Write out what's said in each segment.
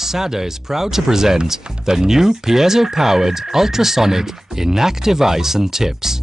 OSADA is proud to present the new piezo-powered ultrasonic ENAC device and tips.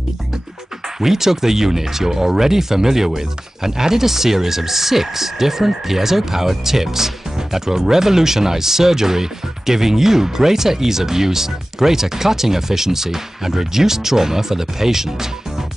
We took the unit you're already familiar with and added a series of six different piezo-powered tips that will revolutionize surgery, giving you greater ease of use, greater cutting efficiency and reduced trauma for the patient.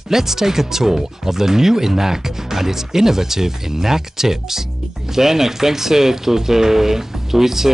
Let's take a tour of the new ENAC and its innovative ENAC tips. The ENAC, thanks uh, to, the, to its uh,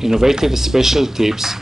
innovative special tips,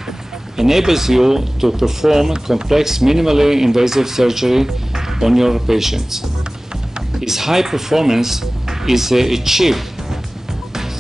enables you to perform complex minimally invasive surgery on your patients. Its high performance is uh, achieved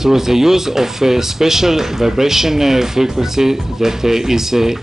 through the use of a special vibration uh, frequency that uh, is uh,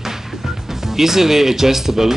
easily adjustable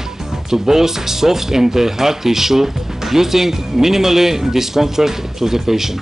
to both soft and hard tissue using minimally discomfort to the patient.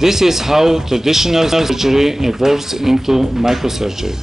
This is how traditional surgery evolves into microsurgery.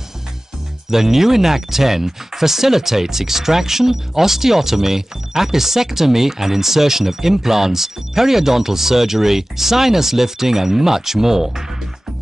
The new ENAC 10 facilitates extraction, osteotomy, apicectomy and insertion of implants, periodontal surgery, sinus lifting and much more.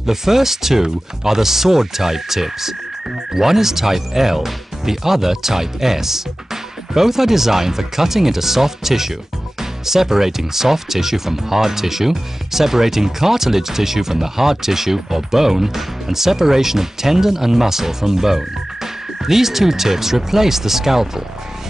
The first two are the sword type tips. One is type L, the other type S. Both are designed for cutting into soft tissue, separating soft tissue from hard tissue, separating cartilage tissue from the hard tissue or bone, and separation of tendon and muscle from bone. These two tips replace the scalpel.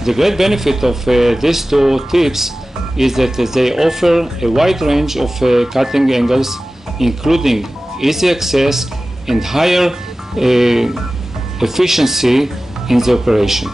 The great benefit of uh, these two tips is that they offer a wide range of uh, cutting angles, including easy access and higher uh, efficiency in the operation.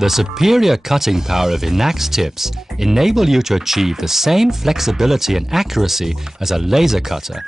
The superior cutting power of ENAC's tips enable you to achieve the same flexibility and accuracy as a laser cutter,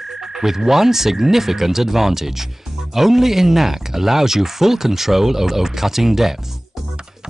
with one significant advantage. Only ENAC allows you full control of cutting depth.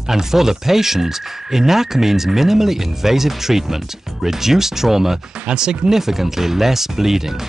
And for the patient, ENAC means minimally invasive treatment, reduced trauma and significantly less bleeding.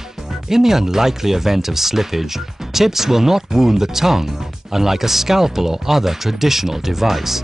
In the unlikely event of slippage, tips will not wound the tongue, unlike a scalpel or other traditional device.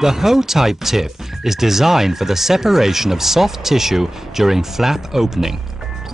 The Ho-type tip is designed for the separation of soft tissue during flap opening,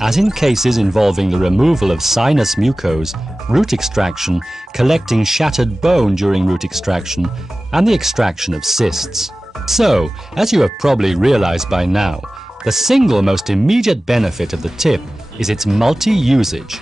as in cases involving the removal of sinus mucose, root extraction, collecting shattered bone during root extraction, and the extraction of cysts. So, as you have probably realized by now, the single most immediate benefit of the tip is its multi-usage.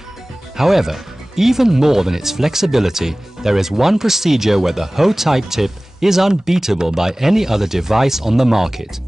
However, even more than its flexibility, there is one procedure where the Ho-type tip is unbeatable by any other device on the market.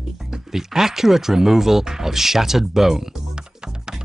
The accurate removal of shattered bone.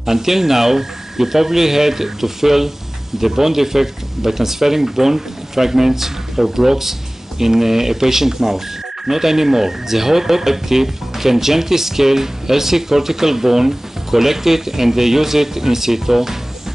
Until now, you probably had to fill the bone defect by transferring bone fragments or blocks in a patient's mouth. Not anymore. The Ho-type tip can gently scale healthy cortical bone collect it and they use it in situ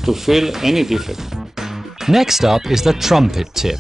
to fill any defect. Next up is the trumpet tip.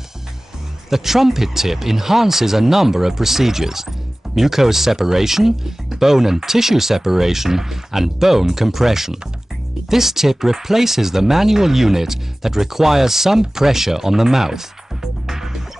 The trumpet tip enhances a number of procedures. Mucose separation, bone and tissue separation, and bone compression. This tip replaces the manual unit that requires some pressure on the mouth.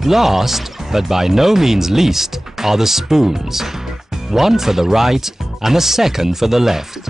Last, but by no means least, are the spoons. One for the right and the second for the left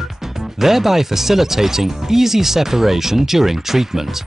thereby facilitating easy separation during treatment.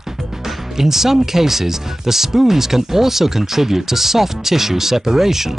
In some cases, the spoons can also contribute to soft tissue separation.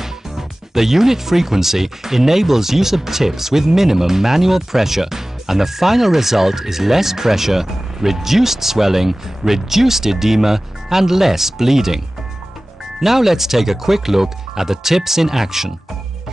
The unit frequency enables use of tips with minimum manual pressure and the final result is less pressure, reduced swelling, reduced edema and less bleeding. Now let's take a quick look at the tips in action.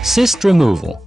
Cyst removal.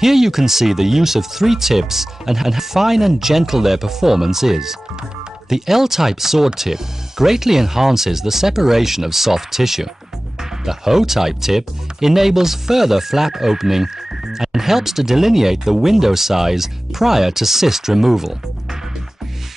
Here you can see the use of three tips and how fine and gentle their performance is. The L-type sword tip greatly enhances the separation of soft tissue. The Ho-type tip enables further flap opening and helps to delineate the window size prior to cyst removal.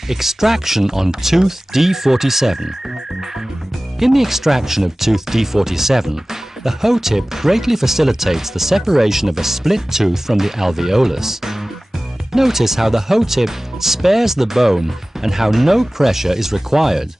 Extraction on tooth D47 In the extraction of tooth D47, the Ho-tip greatly facilitates the separation of a split tooth from the alveolus. Notice how the hoe tip spares the bone and how no pressure is required.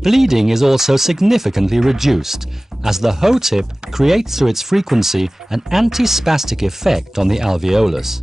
Bleeding is also significantly reduced as the hoe tip creates through its frequency an antispastic effect on the alveolus.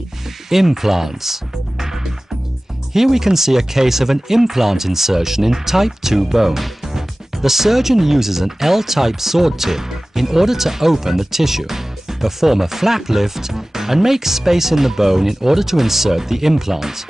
Implants Here we can see a case of an implant insertion in type 2 bone. The surgeon uses an L-type sword tip in order to open the tissue, perform a flap lift and make space in the bone in order to insert the implant.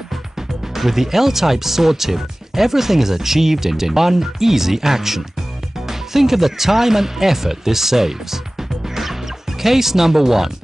With the L-type sword tip, everything is achieved in one easy action. Think of the time and effort this saves. Case number 1.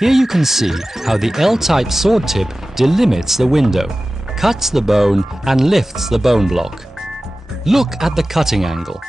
Here you can see how the L-type sword tip delimits the window, cuts the bone and lifts the bone block. Look at the cutting angle.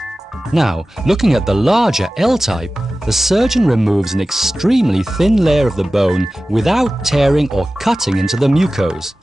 Now, looking at the larger L-type, the surgeon removes an extremely thin layer of the bone without tearing or cutting into the mucose.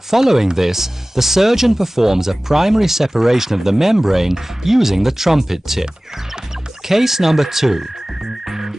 Following this, the surgeon performs a primary separation of the membrane using the trumpet tip. Case number 2.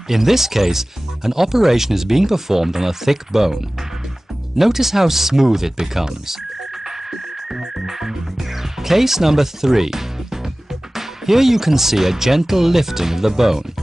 In this case, an operation is being performed on a thick bone. Notice how smooth it becomes. Case number 3. Here you can see a gentle lifting of the bone.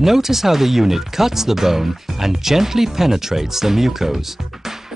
Notice how the unit cuts the bone and gently penetrates the mucose.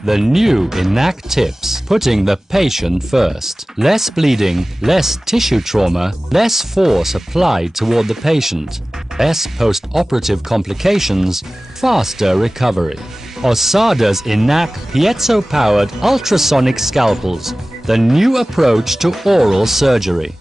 The new ENAC tips, putting the patient first. Less bleeding, less tissue trauma, less force applied toward the patient, less post-operative complications, faster recovery. Osada's ENAC piezo-powered ultrasonic scalpels, the new approach to oral surgery.